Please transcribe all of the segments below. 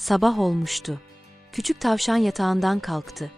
Sabah olmuştu. Küçük tavşan yatağından kalktı.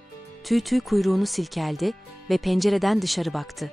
Tüy tüy kuyruğunu silkeldi ve pencereden dışarı baktı.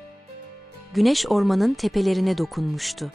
Güneş ormanın tepelerine dokunmuştu.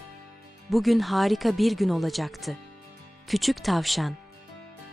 Bugün harika bir gün olacaktı. Küçük tavşan.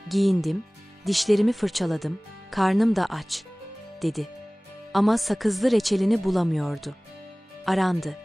Giyindim, dişlerimi fırçaladım, karnım da aç, dedi. Ama sakızlı reçelini bulamıyordu. Arandı.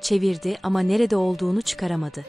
Çevirdi ama nerede olduğunu çıkaramadı.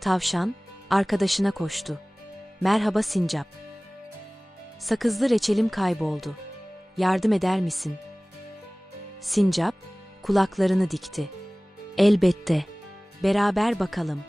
Tavşan, arkadaşına koştu. Merhaba Sincap. Sakızlı reçelim kayboldu. Yardım eder misin? Sincap, kulaklarını dikti. Elbette. Beraber bakalım.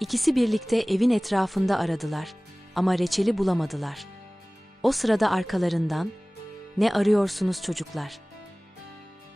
İkisi birlikte evin etrafında aradılar ama reçeli bulamadılar. O sırada arkalarından, ne arıyorsunuz çocuklar?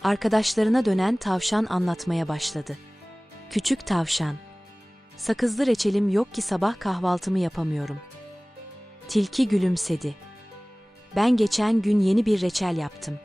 Arkadaşlarına dönen tavşan anlatmaya başladı. Küçük tavşan. Sakızlı reçelim yok ki sabah kahvaltımı yapamıyorum. Tilki gülümsedi. Ben geçen gün yeni bir reçel yaptım.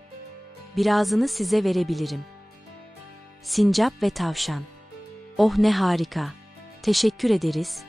Birazını size verebilirim. Sincap ve tavşan. Oh ne harika. Teşekkür ederiz.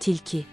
Tilki.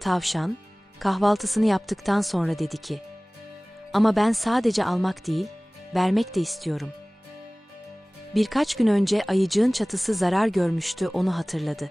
Tavşan, kahvaltısını yaptıktan sonra dedi ki, ama ben sadece almak değil, vermek de istiyorum. Birkaç gün önce ayıcığın çatısı zarar görmüştü onu hatırladı.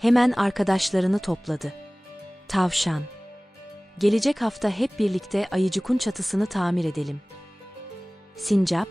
Hemen arkadaşlarını topladı. Tavşan. Gelecek hafta hep birlikte ayıcıkun çatısını tamir edelim. Sincap.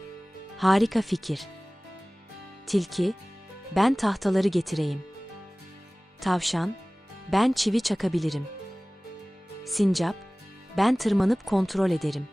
Harika fikir. Tilki. Ben tahtaları getireyim. Tavşan. Ben çivi çakabilirim. Sincap. Ben tırmanıp kontrol ederim.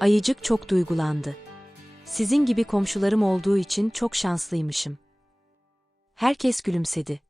Ayıcık çok duygulandı. Sizin gibi komşularım olduğu için çok şanslıymışım. Herkes gülümsedi.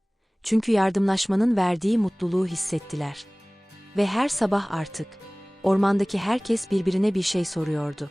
Çünkü yardımlaşmanın verdiği mutluluğu hissettiler. Ve her sabah artık ormandaki herkes birbirine bir şey soruyordu.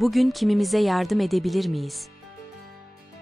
Bugün kimimize yardım edebilir miyiz?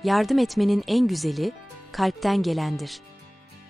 Yardım etmenin en güzeli kalpten gelendir.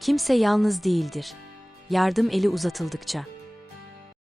Kimse yalnız değildir. Yardım eli uzatıldıkça.